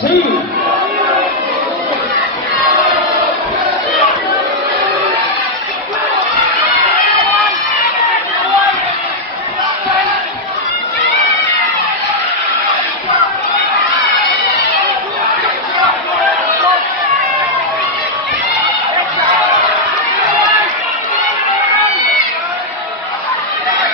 Brasil!